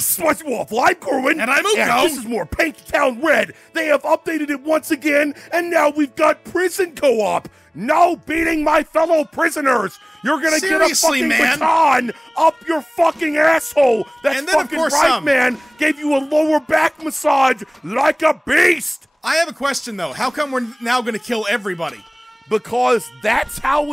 Spicy Waffle. I'm Corwin. And I'm Uko. And this is more Paint Town Red. They have updated it once again, and now we've got prison co-op. No beating my fellow prisoners. You're gonna Seriously, get a fucking man. baton up your fucking asshole. That And then, of fucking right um, man gave you a lower back massage like a beast. I have a question though. How come we're now going to kill everybody? Because that's how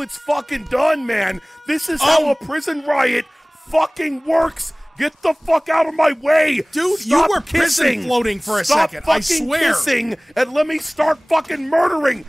it's fucking done, man. This is how Um, a prison riot fucking works. Get the fuck out of my way, Dude, Stop you were kissing. floating for a Stop second, I fucking swear. Kissing and let me start fucking murdering.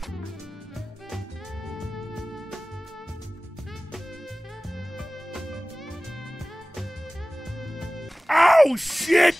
Oh shit!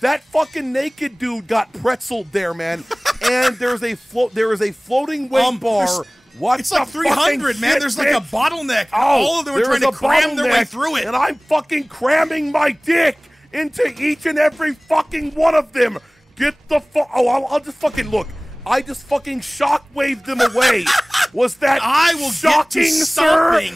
That fucking naked dude got pretzeled there, man. and there's a float. There is a floating weight Um, bar. What? It's like 300, fucking man. shit, There's like a bottleneck. Oh, All of them are trying to cram their way through it. And I'm fucking cramming my dick into each and every fucking one of them. Get the fuck. Oh, I'll, I'll just fucking look. I just fucking shockwaved them away. Was that I will shocking, sir?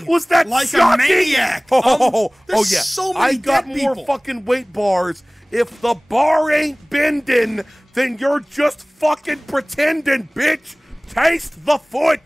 Was that like a shocking? maniac. Oh, Um, oh, oh, yeah. so many I got more people. fucking weight bars. If the bar ain't bending, then you're just fucking pretending, bitch. Taste the foot.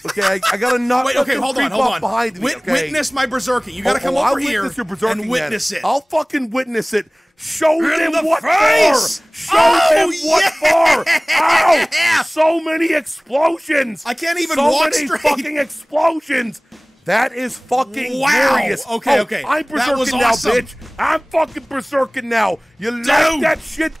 Okay, I, I gotta not Wait, okay, hold on, hold on. behind me. Wit- okay? Witness my berserking. You got to Oh, come oh, over I'll here witness your berserking and witness it. I'll fucking witness it. Show In them the what face! bar. Show Oh, them what yeah! Ow! So many explosions. I can't even so walk many straight. fucking explosions. That is fucking Wow. glorious. Okay, Oh, okay. I'm That was berserking now, bitch. I'm fucking berserking now. You like that shit,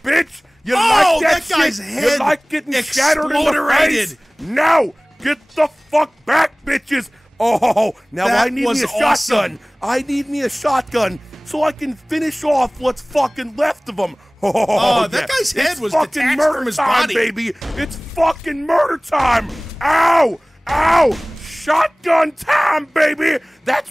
bitch? You Oh, like that, that guy's shit? head you like getting shattered in the face? Now, get the fuck back, bitches. Oh, now That I need me a awesome. shotgun. I need me a shotgun so I can finish off what's fucking left of them. Oh, Oh, that yeah. guy's head It's was fucking murder time, body. baby. It's fucking murder time. Ow! Ow! Shotgun time, baby. That's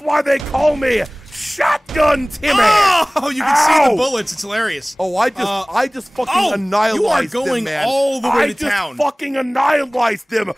why they call me Shotgun Timmy. Oh, you can see the bullets. It's hilarious. Oh, I just, Uh, I just fucking oh, annihilized you are going man. all the way I to just town. fucking annihilized them.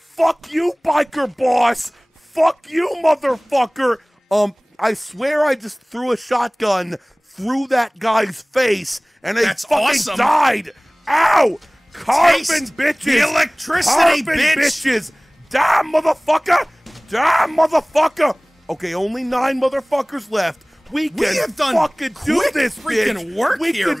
Fuck you, biker boss. Fuck you, motherfucker. Um, I swear I just threw a shotgun through that guy's face, and they That's fucking awesome. died. Ow! Carbon Taste bitches. the electricity, Carbon bitch. bitches. Die, motherfucker. Die, motherfucker. Okay, only nine motherfuckers left. We can We have done fucking do this, freaking bitch. work we here, can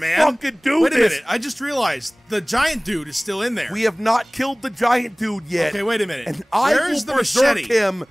man. fucking do wait a this. minute. I just realized the giant dude is still in there. We have not killed the giant dude yet. Okay, wait a minute. And I Where's will the berserk machete? him.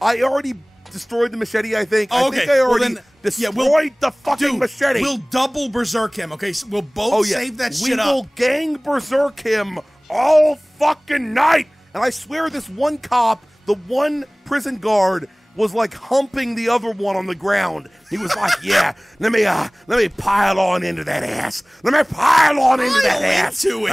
I already destroyed the machete. I think. Oh, I okay. think I Well, already then- destroyed yeah, we'll- the fucking Dude, machete. we'll double berserk him. Okay, so we'll both oh yeah, save that shit. up. we will gang berserk him all fucking night. And I swear, this one cop, the one prison guard, was like humping the other one on the ground. He was like, "Yeah, let me uh, let me pile on into that ass. Let me pile on into that ass. into it.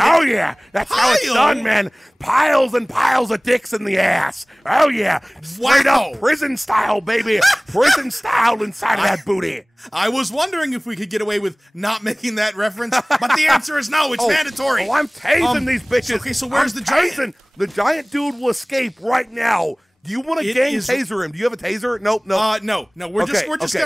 Oh yeah, that's how it's done, man. Piles and piles of dicks in the ass. Oh yeah, straight Wow. up prison style, baby. prison style inside of that booty. I was wondering if we could get away with not making that reference, but the answer is no. It's Oh, mandatory. Oh, I'm tasing Um, these bitches. okay, so where's I'm the giant? The giant dude will escape right now. Do you want to gang is- taser him? Do you have a taser? Nope, nope. Uh, no, no. We're just we're just okay.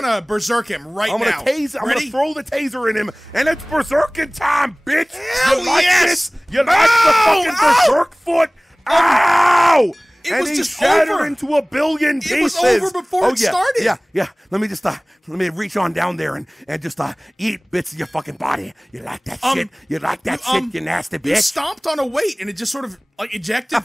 gonna berserk him right I'm gonna now. tase. I'm Ready? gonna throw the taser in him, and it's berserking time, bitch. Hell you like yes! this? You like the fucking Ow! berserk foot? Ow! It and was he just shattered over. into a billion pieces. It was over before oh, it yeah, started. Yeah, yeah. Let me just uh, let me reach on down there and, and just uh, eat bits of your fucking body. You like that Um, shit? You like that you, shit? um, You nasty You bitch. stomped on a weight and it just sort of like ejected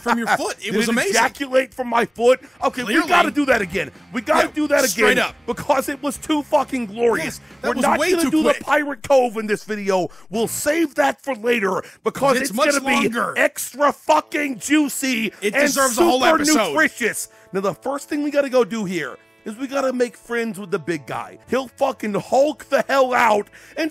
from your foot. It was it amazing. ejaculate from my foot? Okay, we got to do that again. We got to Yeah, do that again. straight up. Because it was too fucking glorious. Yeah, We're not gonna do quick. the Pirate Cove in this video. We'll save that for later because It's it's, much gonna longer. be extra fucking juicy It and deserves a super whole episode. nutritious. Now, the first thing we got to go do here is we gotta make friends with the big guy. He'll fucking Hulk the hell out and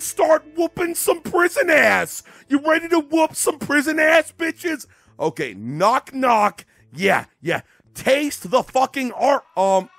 start whooping some prison ass. You ready to whoop some prison ass, bitches? Okay, knock knock. Yeah, yeah. Taste the fucking art. Um,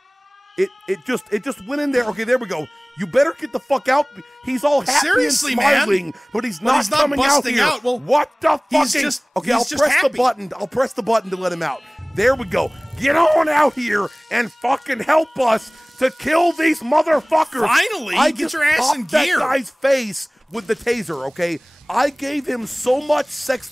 it it just it just went in there. Okay, there we go. You better get the fuck out. He's all happy Seriously, and man. smiling, but he's not he's not coming out here. out. Well, what the fucking? he's just- okay, he's I'll just press happy. the button. I'll press the button to let him out. There we go. Get on out here and fucking help us to kill these motherfuckers. Finally, I get your ass in popped that guy's face with the taser, okay? I gave him so much sex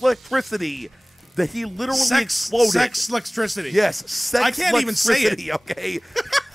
electricity that he literally Sex, exploded. sex electricity. Yes, sex I can't even say it. Okay,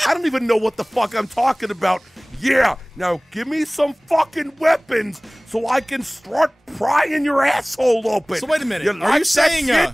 I don't even know what the fuck I'm talking about. Yeah, now give me some fucking weapons so I can start prying your asshole open. So wait a minute. You are you saying uh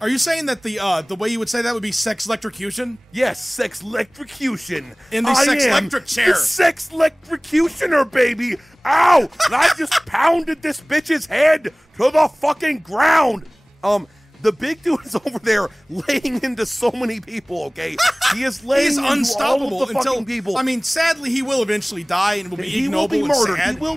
are you saying that the uh the way you would say that would be sex electrocution? Yes, sex electrocution. In the I sex electric chair. The sex electrocutioner, baby. Ow! and I just pounded this bitch's head to the fucking ground. Um, the big dude is over there laying into so many people. Okay, he is laying He's into all unstoppable of the until fucking people. I mean, sadly, he will eventually die and will be he will be murdered. sad. He will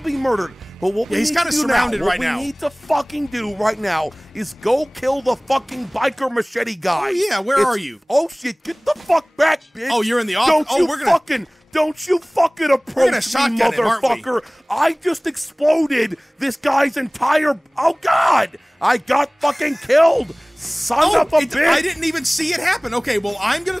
be murdered. But what Yeah, we he's kinda to do surrounded now, right what now. we need to fucking do right now is go kill the fucking biker machete guy. Oh, yeah, where It's- are you? Oh shit, get the fuck back, bitch. Oh, you're in the office. Don't oh, you we're gonna- fucking don't you fucking approach me, motherfucker. I just exploded this guy's entire Oh god! I got fucking killed. Son Oh, of a it- bitch. I didn't even see it happen. Okay, well, I'm gonna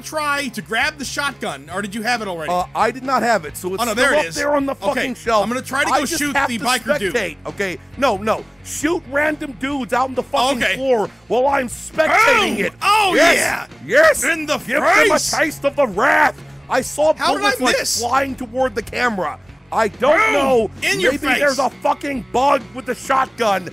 try to grab the shotgun. Or did you have it already? Uh, I did not have it, so it's Oh, no, still there it up is. there on the Okay, fucking shelf. I'm gonna try to go I shoot the to biker dude. Okay, no, no, shoot random dudes out on the fucking Okay. floor while I'm spectating Boom! it. Oh, yes. yeah! yes, In the give face! them a taste of the wrath. I saw How bullets like miss? flying toward the camera. I don't Boom! know. In your Maybe face. there's a fucking bug with the shotgun.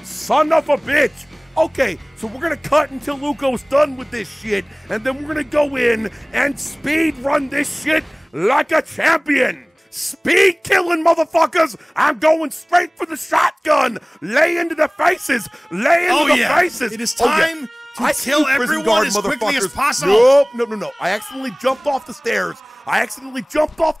Son of a bitch. Okay, so we're gonna cut until Uko's done with this shit, and then we're gonna go in and speed run this shit like a champion. Speed killing motherfuckers! I'm going straight for the shotgun! Lay into the faces! Lay into Oh, the yeah. faces! It is Oh, yeah. time to I kill everyone guard as quickly as possible. Nope, no, no, no. I accidentally jumped off the stairs. I accidentally jumped off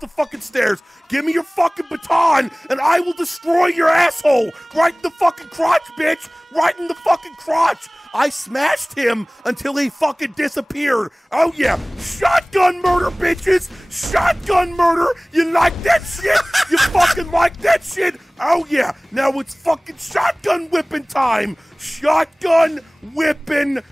the fucking stairs. Give me your fucking baton, and I will destroy your asshole. Right in the fucking crotch, bitch. Right in the fucking crotch. I smashed him until he fucking disappeared. Oh yeah, shotgun murder, bitches. Shotgun murder. You like that shit? You fucking like that shit? Oh yeah. Now it's fucking shotgun whipping time. Shotgun whipping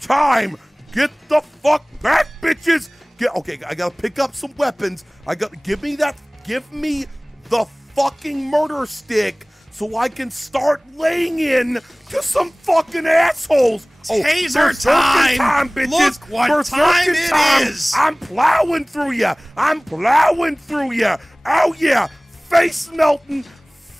time. Get the fuck back, bitches. Get okay. I gotta pick up some weapons. I got give me that. Give me the fucking murder stick so I can start laying in to some fucking assholes. Oh, Taser berserking time. bitches! Look what time it time. is. I'm plowing through you. I'm plowing through you. Oh yeah, face melting,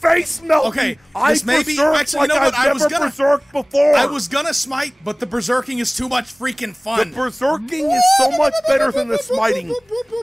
face melting. Okay, I this may be- actually, like know what? I've I was never gonna- berserked before. I was gonna smite, but the berserking is too much freaking fun. The fun. berserking is so much better than the smiting.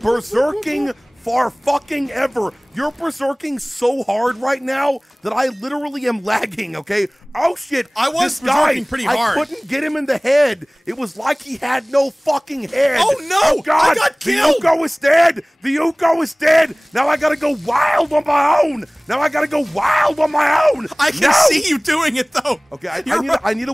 Berserking for fucking ever. You're berserking so hard right now that I literally am lagging, okay? Oh shit. I was this guy, pretty I hard. couldn't get him in the head. It was like he had no fucking head. Oh, no! Oh god! I got the killed! Uko is dead! The Uko is dead! Now I gotta go wild on my own! Now I gotta go wild on my own! I can No! see you doing it though. Okay, I, I need, a, I need a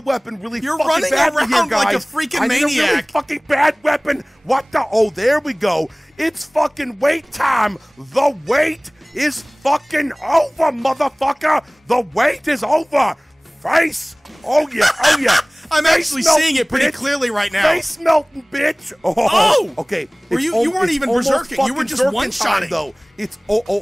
weapon really You're running around here, like a freaking I need a really maniac. fucking bad weapon. What the? Oh, there we go. It's fucking wait time. The wait is fucking over, motherfucker. The wait is over. Face. Oh yeah. Oh yeah. I'm Face actually seeing it pretty bitch. clearly right now. Face melting, bitch. Oh. Oh! Okay. Were you- you weren't even berserking. You were just one-shotting. though. It's oh oh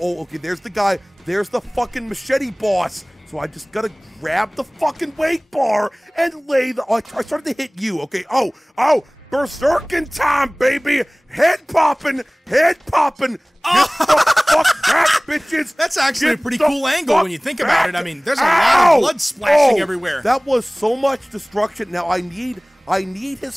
oh. Okay. There's the guy. There's the fucking machete boss. So I just gotta grab the fucking weight bar and lay the. Oh, I I started to hit you. Okay. Oh oh. Berserking time, baby. Head popping. Head popping. Oh. Get the fuck back, bitches. That's actually a pretty cool angle when you think about it. I mean, there's a lot of blood splashing Oh, everywhere. That was so much destruction. Now I need I need his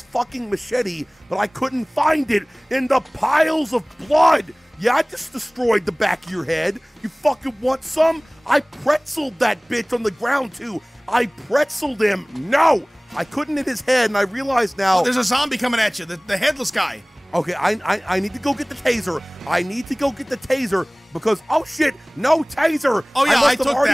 fucking machete, but I couldn't find it in the piles of blood. Yeah, I just destroyed the back of your head. You fucking want some? I pretzeled that bitch on the ground too. I pretzeled him. No, I couldn't hit his head, and I realize now. Oh, there's a zombie coming at you, the, the headless guy. Okay, I, I I need to go get the taser. I need to go get the taser because oh shit, no taser. Oh, yeah, I, must I have took already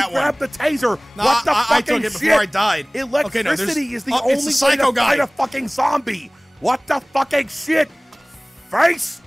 that one. grabbed the taser. No, what the I- I fucking took it shit? before I died. Okay, no, Electricity is the oh, only the way psycho to fight guy. a fucking zombie. What the fucking shit? Face,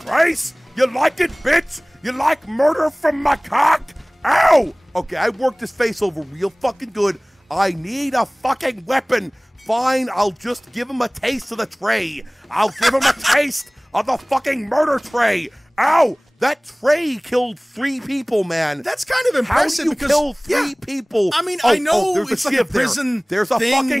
face. You like it, bitch? You like murder from my cock? Ow! Okay, I worked his face over real fucking good. I need a fucking weapon. Fine, I'll just give him a taste of the tray. I'll give him a taste of the fucking murder tray. Ow! That tray killed three people, man. That's kind of impressive. How do you because kill three yeah, people? I mean, Oh, I know oh, there's a it's like a shiv there. prison There's a fucking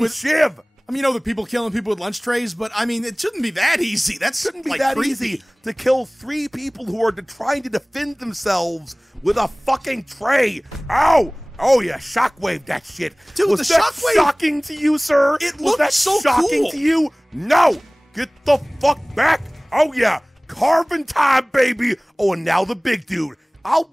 with- shiv. I mean, you know the people killing people with lunch trays, but I mean, it shouldn't be that easy. That shouldn't be like, that creepy. easy to kill three people who are trying to defend themselves with a fucking tray. Ow! Oh yeah, shockwave that shit. Dude, was the that shockwave- shocking to you, sir? It was that so shocking cool. to you? No! Get the fuck back! Oh yeah, carving time, baby! Oh, and now the big dude. I'll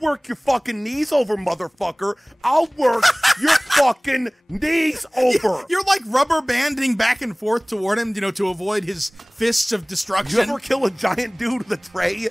work your fucking knees over, motherfucker. I'll work your fucking knees over. You're like rubber banding back and forth toward him, you know, to avoid his fists of destruction. You ever kill a giant dude with a tray?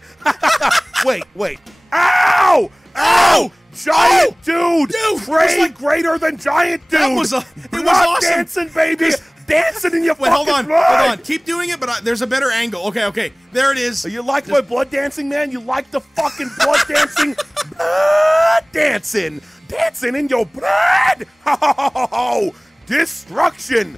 wait, wait. Ow! Ow! Giant dude! Dude, Tray like- greater than giant dude! That was a- it was awesome. dancing, baby! Dancing in your Wait, hold on, blood! hold on. Keep doing it, but I, there's a better angle. Okay, okay. There it is. You like my blood dancing, man? You like the fucking blood dancing? blood dancing! Dancing in your blood! Destruction!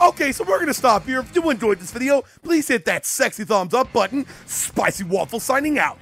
Okay, so we're gonna stop here. If you enjoyed this video, please hit that sexy thumbs up button. Spicy Waffle signing out.